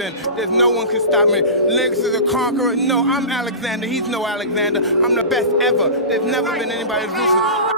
been. There's no one can stop me. Lynx is a conqueror. No, I'm Alexander. He's no Alexander. I'm the best ever. There's never been anybody as ruthless.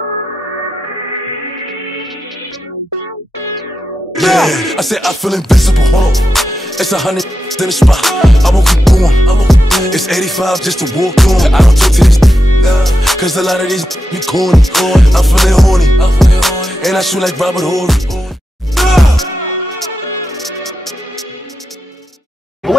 Yeah, I said I feel invisible. It's a hundred in the spot. I won't keep going. It's 85 just to walk on. I don't talk to these Cause a lot of these be corny. I'm feeling horny. And I shoot like Robert Horry.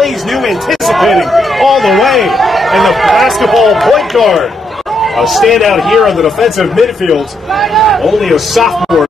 Blaise New anticipating all the way. And the basketball point guard. A standout here on the defensive midfield. Only a sophomore.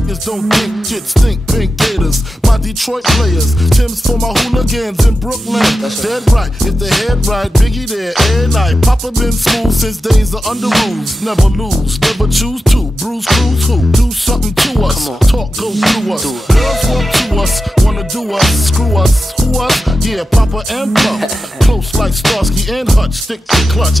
don't think stink pink gators. My Detroit players, Tim's for my hooligans in Brooklyn. That's Dead right, if the head right, Biggie there, every night. Papa been smooth since days of Underoos. Never lose, never choose to. Bruce Cruz who? Do something to us. Talk go through us. Girls want to us, wanna do us, screw us. Who us? Yeah, Papa and Pump. Close like Starsky and Hutch, stick to clutch.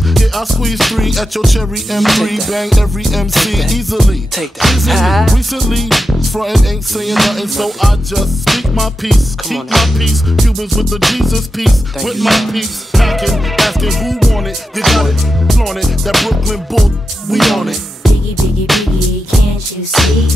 Yeah, I squeeze three at your cherry M3. Bang every MC easily. Take that. Easily. Recently, frontin' ain't saying nothing, so I just speak my peace. Keep my peace. Cubans with the Jesus piece. With my peace. Packing, asking who want it. You got it, flaunt it. That Brooklyn bull, we on it. Biggie, biggie, biggie, can't you see?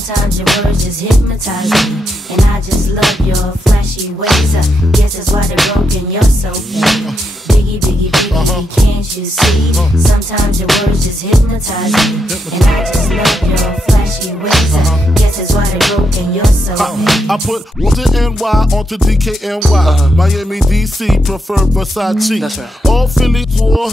Sometimes your words just hypnotize me. And I just love your flashy ways. I guess that's why they're broken, you're so fake. Biggie, biggie, biggie, uh-huh. can't you see? Uh-huh. Sometimes your words just hypnotize me. And I just love your flashy ways. Uh-huh. Guess that's why they're broken, you're so uh, I put the NY onto DKNY. Uh-huh. Miami, DC, prefer Versace. That's right. All Philly, war,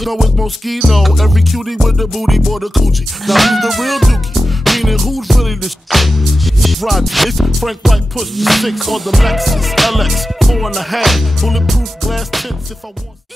know it's Moschino. Every cutie with the booty, boy, the coochie. Now who's the real dookie? Meaning who's it's Frank White push six on the Lexus LX, four and a half, bulletproof glass tips if I want.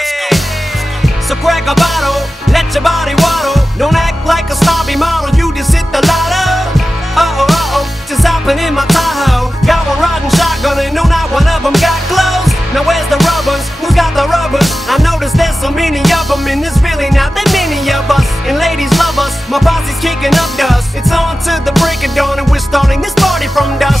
Them, and there's really not that many of us. And ladies love us, my posse's kicking up dust. It's on to the break of dawn, and we're starting this party from dusk.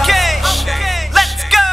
Okay, okay. let's go.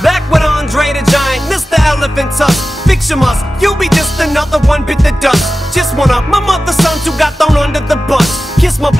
Back with Andre the Giant, Mr. Elephant Tusk fiction must. you'll be just another one bit the dust. Just one of my mother's sons who got thrown under the bus. Kiss my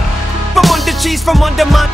from under cheese from under my.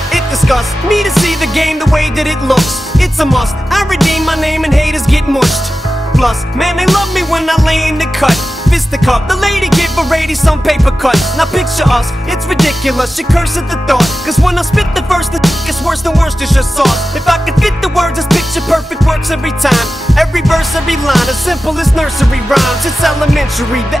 It disgusts me to see the game the way that it looks. It's a must. I redeem my name and haters get mushed. Man, they love me when I lay in the cut fisticuff. The cup. The lady gave a lady some paper cut. Now picture us, it's ridiculous. She curse at the thought. Cause when I spit the verse, the it's worse than worst, it's just sauce. If I could fit the words, this picture perfect works every time. Every verse, every line, as simple as nursery rhymes. It's elementary. The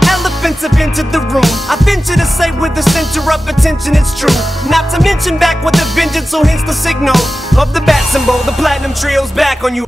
elephants have entered the room. I venture to say with the center of attention, it's true. Not to mention back with a vengeance, so hence the signal of the bat symbol. The platinum trio's back on you.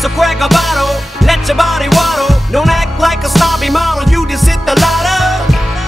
So crack a bottle, let your body waddle. Don't act like a snobby model, you just hit the lotto.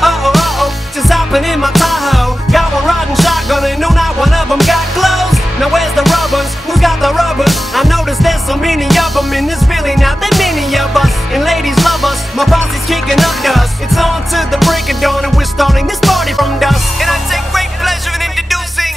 Uh oh, uh oh, just hopping in my Tahoe. Got one riding shotgun and no, not one of them got clothes. Now where's the rubbers? Who's got the rubbers? I noticed there's so many of them and there's really not that many of us. And ladies love us, my posse's kicking up dust. It's on to the break of dawn and we're starting this party from dusk. And I take great pleasure in introducing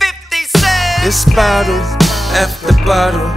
50 Cent. This bottle after bottle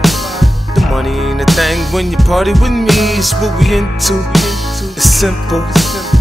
money ain't a thing when you party with me. It's what we into. It's simple.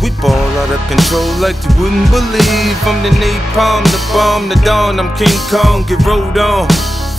We ball out of control like you wouldn't believe. I'm the napalm, the bomb, the dawn. I'm King Kong, get rolled on.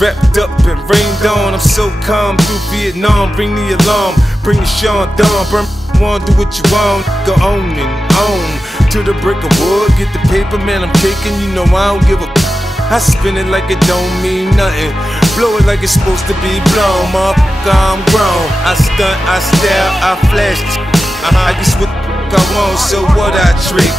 Wrapped up and rained on. I'm so calm through Vietnam. Bring the alarm, bring the Sean Dawn. Burn one, do what you want. Go on and on. To the brick of wood, get the paper, man. I'm taking. You know I don't give a. I spin it like it don't mean nothing. Blow it like it's supposed to be blown. Motherfucker, I'm grown. I stunt, I style, I flash. Uh-huh. I guess what I want, so what I trick.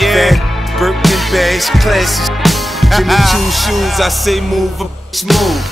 Yeah. Birkin bags, classes. Jimmy Choo shoes, I say move, smooth.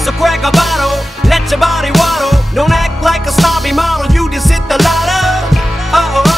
So crack a bottle, let your body waddle. Don't act like a snobby model, you just hit the lotto. Uh oh.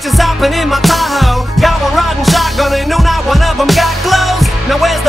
Just hopping in my Tahoe. Got one riding shotgun and no, not one of them got clothes. Now where's